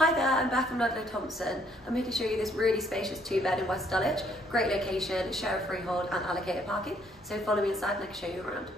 Hi there, I'm Beth from Ludlow Thompson. I'm here to show you this really spacious two bed in West Dulwich. Great location, share a freehold and allocated parking. So follow me inside and I can show you around.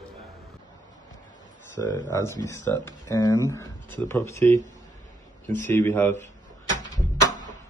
So as we step in to the property, you can see we have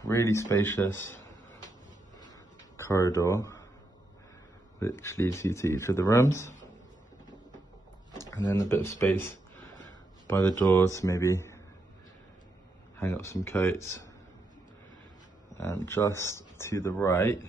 really spacious corridor which leads you to each of the rooms. And then a bit of space by the doors, maybe hang up some coats. And just to the right,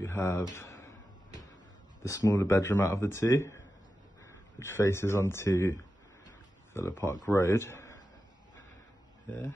you have the smaller bedroom out of the two, which faces onto Thurlow Park Road. Yeah.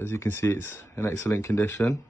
As you can see, it's in excellent condition.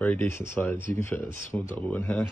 Very decent size. You can fit a small double in here,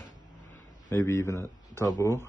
maybe even a double.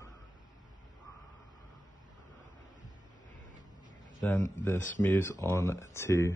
Then this moves on to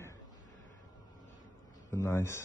the nice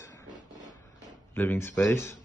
living space,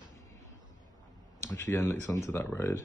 which again looks onto that road.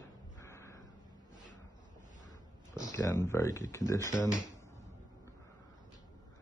But again, very good condition.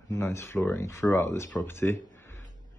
Nice flooring throughout this property.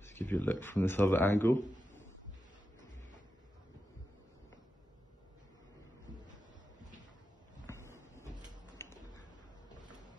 Let's give you a look from this other angle.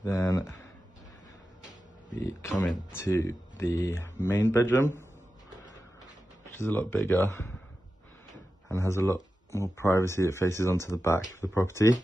Then we come into the main bedroom, which is a lot bigger and has a lot more privacy. It faces onto the back of the property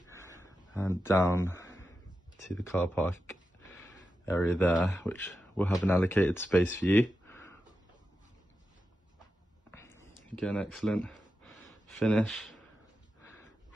and down to the car park area there, which will have an allocated space for you. Again, excellent finish,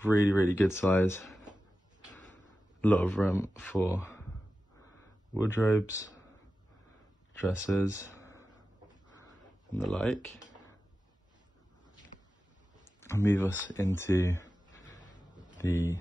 really, really good size. A lot of room for wardrobes dressers and the like. I'll move us into the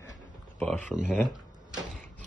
bathroom here.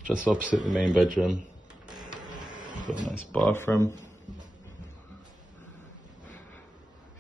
just opposite the main bedroom. Got a nice bathroom.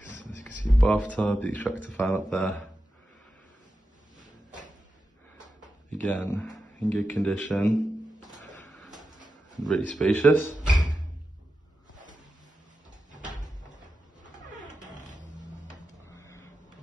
As you can see, bathtub, the extractor fan up there. Again, in good condition. Really spacious.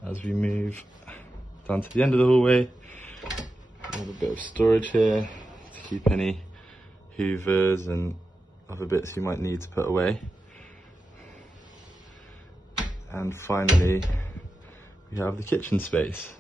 As we move down to the end of the hallway. We have a bit of storage here to keep any hoovers and other bits you might need to put away. And finally, we have the kitchen space.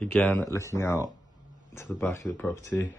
Again, looking out to the back of the property.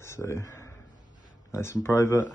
So, nice and private.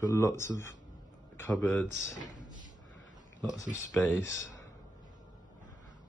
Got lots of cupboards, lots of space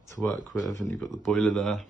to work with and you've got the boiler there.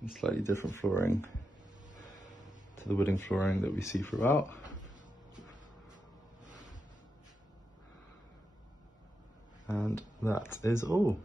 And slightly different flooring to the wooden flooring that we see throughout. And that is all.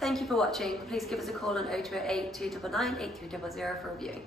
Thank you for watching. Please give us a call on 0208 299 8300 for reviewing.